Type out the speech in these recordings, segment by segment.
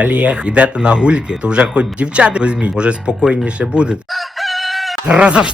Олег, ідете на гульки, то вже хоч дівчат візьміть, може спокійніше буде. Зараза,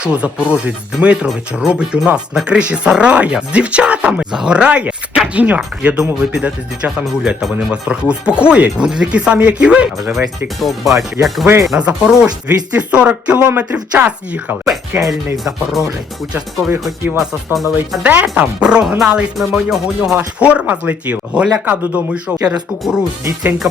що Запорожець Дмитрович робить у нас на криші сарая з дівчатами? Загорає? Скотіняк! Я думав, ви підете з дівчатами гулять, та вони вас трохи успокоять. Вони такі самі, як і ви. А вже весь тікток бачив, як ви на Запорожці 240 км в час їхали. Пекельний Запорожець. Участковий хотів вас остановити. А де там? Прогнались мимо нього, у нього аж форма злетіла. Голяка додому йшов через кукуруз. Дідценька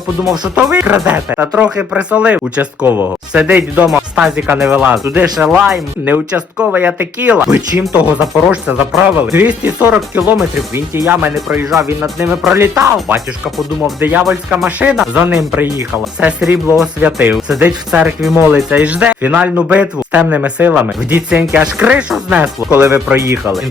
подумав, що то ви крадете. Та трохи присолив участкового. Сидить вдома, з тазіка не вилаз. Туди ще лайм, не участкова, я текіла. Ви чим того запорожця заправили? 240 кілометрів. Він ті ями не проїжджав, він над ними пролітав. Батюшка подумав, диявольська машина за ним приїхала. Все срібло освятив. Сидить в церкві, молиться і жде фінальну битву з темними силами. В дідценьки аж кришу знесло, коли ви проїхали. Він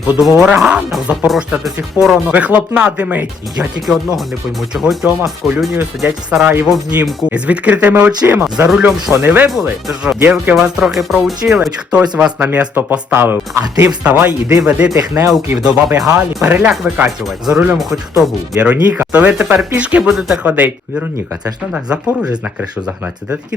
подумав, ураган, а в запорожця до сих пор воно вихлопна димить. Я тільки одного не пойму, чого Тьома з колюнею сидять в сараї в обнімку. З відкритими очима. За рулем що, не ви були? Що, дівки вас трохи проучили? Хоч хтось вас на місто поставив. А ти вставай, іди веди тих неуків до баби Галі. Переляк викачувати. За рулем хоч хто був? Віроніка? То ви тепер пішки будете ходити? Віроніка, це ж треба Запорожець на кришу загнати. Де такі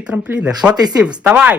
трампліни? Що ти сів? Вставай!